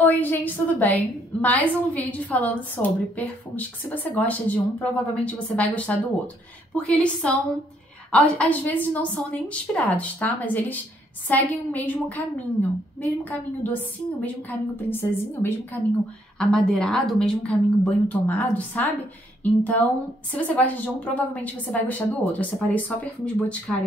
Oi, gente, tudo bem? Mais um vídeo falando sobre perfumes que se você gosta de um, provavelmente você vai gostar do outro. Porque eles são, às vezes não são nem inspirados, tá? Mas eles seguem o mesmo caminho. Mesmo caminho docinho, mesmo caminho princesinho, mesmo caminho amadeirado, mesmo caminho banho tomado, sabe? Então, se você gosta de um, provavelmente você vai gostar do outro. Eu separei só perfumes Boticário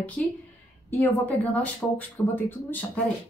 aqui e eu vou pegando aos poucos, porque eu botei tudo no chão. Peraí.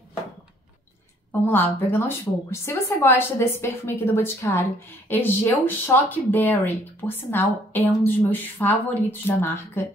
Vamos lá, pegando aos poucos. Se você gosta desse perfume aqui do Boticário, Egeu Shock Berry, que por sinal é um dos meus favoritos da marca.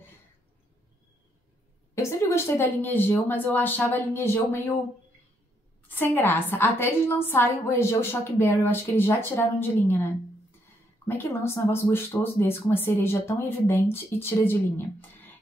Eu sempre gostei da linha Egeu, mas eu achava a linha Egeu meio sem graça. Até eles lançarem o Egeu Shock Berry, eu acho que eles já tiraram de linha, né? Como é que lança um negócio gostoso desse com uma cereja tão evidente e tira de linha?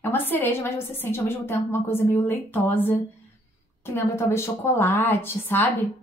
É uma cereja, mas você sente ao mesmo tempo uma coisa meio leitosa, que lembra talvez chocolate, sabe?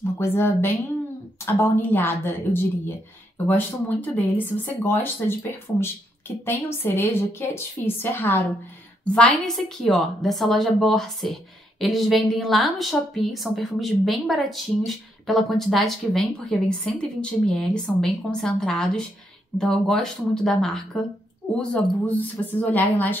Uma coisa bem abaunilhada, eu diria. Eu gosto muito dele. Se você gosta de perfumes que tenham cereja, que é difícil, é raro, vai nesse aqui, ó, dessa loja Borser. Eles vendem lá no Shopee, são perfumes bem baratinhos pela quantidade que vem, porque vem 120 ml, são bem concentrados. Então eu gosto muito da marca, uso, abuso. Se vocês olharem lá as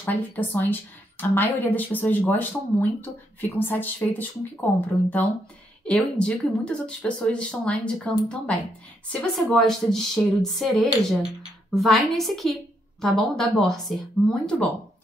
qualificações, a maioria das pessoas gostam muito, ficam satisfeitas com o que compram. Então, eu indico e muitas outras pessoas estão lá indicando também. Se você gosta de cheiro de cereja, vai nesse aqui, tá bom? Da Borser. Muito bom.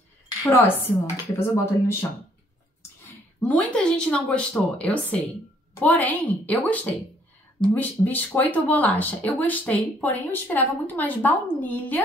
Próximo. Depois eu boto ali no chão. Muita gente não gostou, eu sei. Porém, eu gostei. Biscoito ou bolacha? Eu gostei, porém eu esperava muito mais baunilha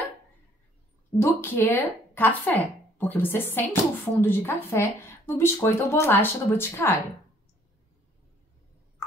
do que café porque você sente um fundo de café no biscoito ou bolacha do Boticário.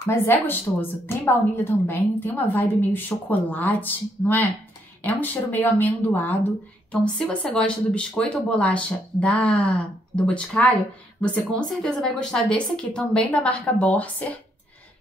Mas é gostoso, tem baunilha também, tem uma vibe meio chocolate, não é? É um cheiro meio amendoado. Então, se você gosta do biscoito ou bolacha da do Boticário, você com certeza vai gostar desse aqui, também da marca Borser,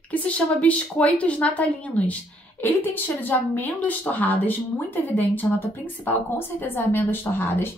que se chama Biscoitos Natalinos. Ele tem cheiro de amêndoas torradas, muito evidente, a nota principal com certeza é amêndoas torradas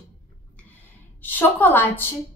chocolate.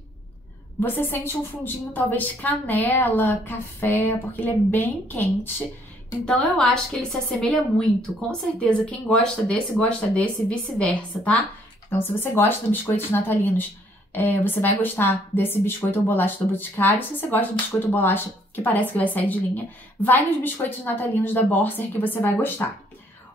Você sente um fundinho, talvez canela, café, porque ele é bem quente. Então eu acho que ele se assemelha muito. Com certeza, quem gosta desse, gosta desse e vice-versa, tá? Então, se você gosta de biscoitos natalinos, é, você vai gostar desse biscoito ou bolacha do Boticário. Se você gosta de biscoito ou bolacha, que parece que vai sair de linha, vai nos biscoitos natalinos da Borser que você vai gostar.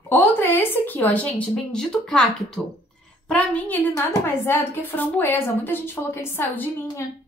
Outro é esse aqui, ó, gente, Bendito Cacto. Para mim, ele nada mais é do que framboesa. Muita gente falou que ele saiu de linha.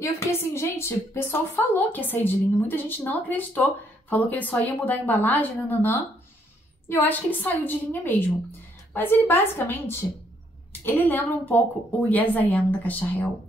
E eu fiquei assim, gente, o pessoal falou que ia sair de linha. Muita gente não acreditou. Falou que ele só ia mudar a embalagem, nananã. E eu acho que ele saiu de linha mesmo. Mas ele basicamente, ele lembra um pouco o Yes I Am da Caixa Real.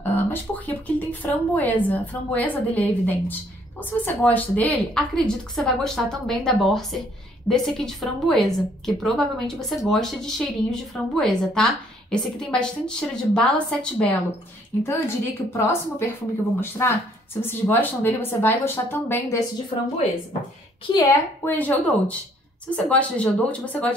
Uh, mas por quê? Porque ele tem framboesa. A framboesa dele é evidente. Então, se você gosta dele, acredito que você vai gostar também da Borser desse aqui de framboesa, que provavelmente você gosta de cheirinhos de framboesa, tá? Esse aqui tem bastante cheiro de bala sete belo. Então eu diria que o próximo perfume que eu vou mostrar, se vocês gostam dele, você vai gostar também desse de framboesa, que é o Egeu Dolce. Se você gosta de Egeu Dolce, você gosta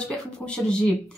de perfume com cheiro de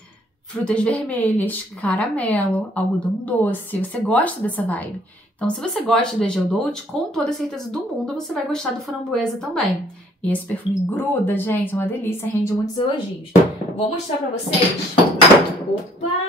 frutas vermelhas, caramelo, algodão doce, você gosta dessa vibe. Então, se você gosta do Egeu Dolce, com toda a certeza do mundo, você vai gostar do framboesa também. E esse perfume gruda, gente, é uma delícia, rende muitos elogios. Vou mostrar pra vocês. Opa!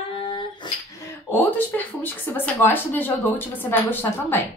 Outros perfumes que se você gosta de Gel Dolce, você vai gostar também.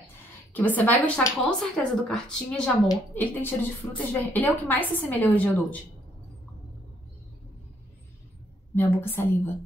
Que você vai gostar com certeza do Cartinha de Amor. Ele tem cheiro de frutas vermelhas. Ele é o que mais se assemelha ao Gel Dolce. Minha boca saliva.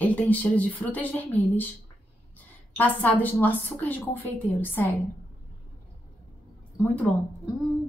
Ele tem cheiro de frutas vermelhas passadas no açúcar de confeiteiro, sério. Muito bom. Hum.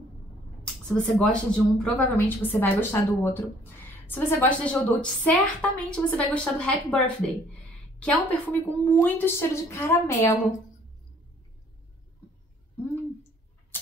Se você gosta de um, provavelmente você vai gostar do outro. Se você gosta de Geodote, certamente você vai gostar do Happy Birthday, que é um perfume com muito cheiro de caramelo. Hum.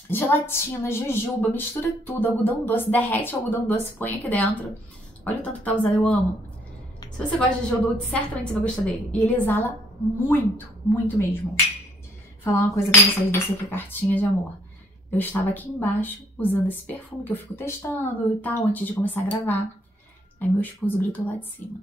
Gelatina, jujuba, mistura tudo, algodão doce, derrete o algodão doce, põe aqui dentro. Olha o tanto que tá usando, eu amo. Se você gosta de Geodote, certamente você vai gostar dele. E ele exala muito, muito mesmo. Vou falar uma coisa pra vocês desse aqui, cartinha de amor. Eu estava aqui embaixo usando esse perfume que eu fico testando e tal antes de começar a gravar. Aí meu esposo gritou lá de cima: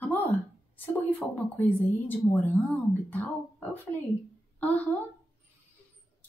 Amor, você borrifou alguma coisa aí de morango e tal? Aí eu falei: Aham.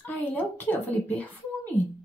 Aí ele é o quê? Eu falei: Perfume.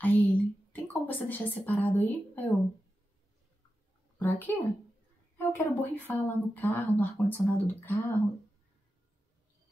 Aí ele, tem como você deixar separado aí? Aí eu, pra quê? Aí eu quero borrifar lá no carro, no ar-condicionado do carro.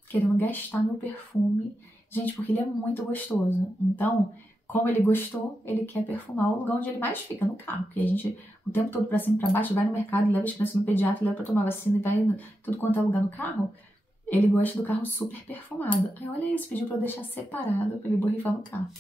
Querendo gastar meu perfume. Gente, porque ele é muito gostoso. Então, como ele gostou, ele quer perfumar o lugar onde ele mais fica, no carro. Porque a gente, o tempo todo pra cima e pra baixo, vai no mercado, leva as crianças no pediatra, leva pra tomar vacina e vai tudo quanto é lugar no carro. Ele gosta do carro super perfumado. Aí olha isso, pediu pra eu deixar separado pra ele borrifar no carro.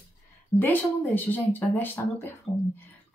Deixa ou não deixa, gente? Vai gastar no perfume.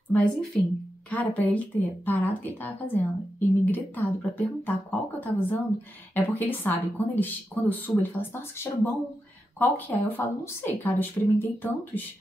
Mas enfim, cara, para ele ter parado o que ele tava fazendo e me gritado para perguntar qual que eu tava usando, é porque ele sabe, quando, ele, quando eu subo, ele fala assim, nossa, que cheiro bom, qual que é? Eu falo, não sei, cara, eu experimentei tantos.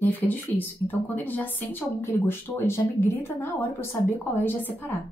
E aí fica difícil. Então, quando ele já sente algum que ele gostou, ele já me grita na hora para eu saber qual é e já separar.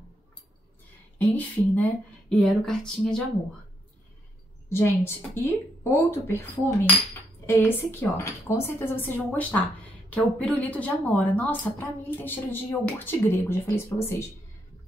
Enfim, né? E era o Cartinha de Amor. Gente, e outro perfume é esse aqui, ó. Que com certeza vocês vão gostar. Que é o Pirulito de Amora. Nossa, pra mim ele tem cheiro de iogurte grego. Já falei isso pra vocês.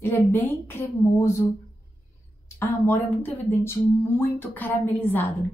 Ele é bem cremoso. A Amora é muito evidente, muito caramelizada.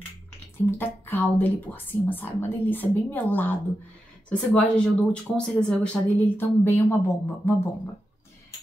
Tem muita calda ali por cima, sabe? Uma delícia, bem melado. Se você gosta de Geodote, com certeza vai gostar dele. Ele também é uma bomba, uma bomba.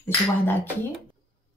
Deixa eu guardar aqui.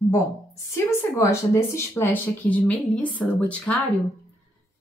Bom, se você gosta desse splash aqui de Melissa do Boticário,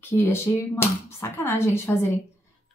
que achei uma sacanagem eles fazerem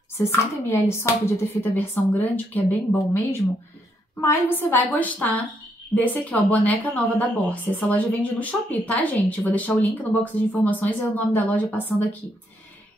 60ml só, podia ter feito a versão grande, que é bem bom mesmo, mas você vai gostar desse aqui, ó, boneca nova da Borsa. Essa loja vende no Shopee, tá, gente? Vou deixar o link no box de informações e o nome da loja passando aqui.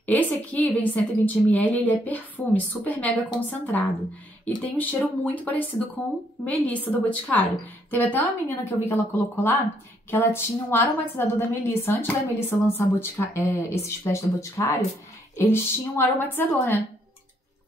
Esse aqui vem 120ml, ele é perfume, super mega concentrado. E tem um cheiro muito parecido com Melissa do Boticário. Teve até uma menina que eu vi que ela colocou lá, que ela tinha um aromatizador da Melissa. Antes da Melissa lançar Botica é, esse splash do Boticário, eles tinham um aromatizador, né?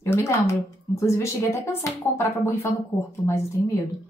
Eu me lembro. Inclusive, eu cheguei até a pensar em comprar pra borrifar no corpo, mas eu tenho medo.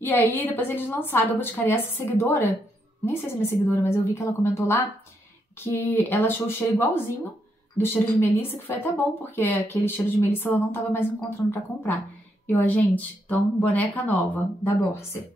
E aí, depois eles lançaram a Boticário. E essa seguidora, nem sei se é minha seguidora, mas eu vi que ela comentou lá que ela achou o cheiro igualzinho do cheiro de melissa, que foi até bom, porque aquele cheiro de melissa ela não estava mais encontrando para comprar. E ó, gente, então, boneca nova da Borse.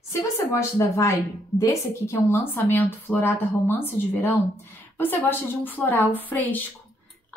Se você gosta da vibe desse aqui, que é um lançamento Florata Romance de Verão, você gosta de um floral fresco,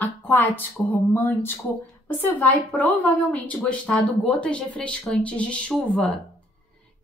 aquático, romântico, você vai provavelmente gostar do Gotas Refrescantes de Chuva.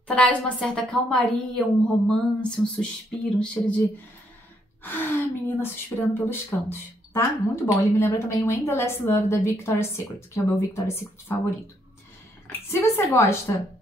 Traz uma certa calmaria, um romance, um suspiro, um cheiro de ah, menina suspirando pelos cantos, tá? Muito bom. Ele me lembra também o Endless Love da Victoria's Secret, que é o meu Victoria's Secret favorito. Se você gosta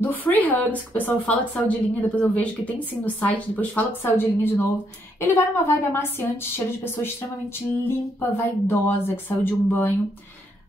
do Free Hugs, que o pessoal fala que saiu de linha, depois eu vejo que tem sim no site, depois fala que saiu de linha de novo. Ele vai numa vibe amaciante, cheiro de pessoa extremamente limpa, vaidosa, que saiu de um banho.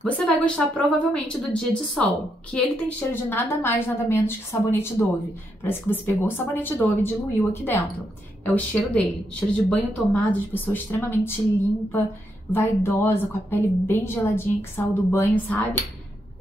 Você vai gostar provavelmente do Dia de Sol, que ele tem cheiro de nada mais, nada menos que sabonete Dove. Parece que você pegou o sabonete Dove e diluiu aqui dentro. É o cheiro dele, cheiro de banho tomado, de pessoa extremamente limpa, vaidosa, com a pele bem geladinha que saiu do banho, sabe?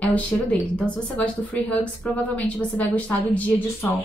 É o cheiro dele. Então, se você gosta do Free Hugs, provavelmente você vai gostar do Dia de Sol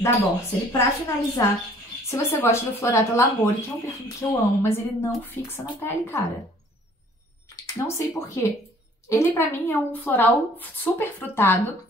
da Borsa. E pra finalizar, se você gosta do Florata Lamore, que é um perfume que eu amo, mas ele não fixa na pele, cara. Não sei porquê. Ele, pra mim, é um floral super frutado.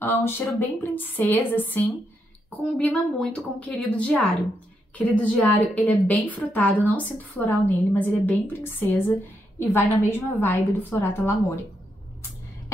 É um cheiro bem princesa, assim. Combina muito com o Querido Diário. Querido Diário, ele é bem frutado, não sinto floral nele, mas ele é bem princesa e vai na mesma vibe do Florata Lamore.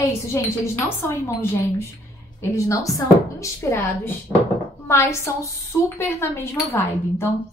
É isso, gente. Eles não são irmãos gêmeos, eles não são inspirados, mas são super na mesma vibe. Então,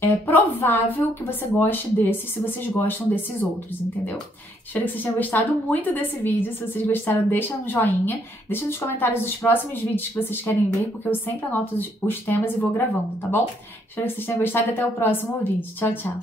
é provável que você goste desses se vocês gostam desses outros, entendeu? Espero que vocês tenham gostado muito desse vídeo. Se vocês gostaram, deixa um joinha. Deixa nos comentários os próximos vídeos que vocês querem ver, porque eu sempre anoto os temas e vou gravando, tá bom? Espero que vocês tenham gostado e até o próximo vídeo. Tchau, tchau!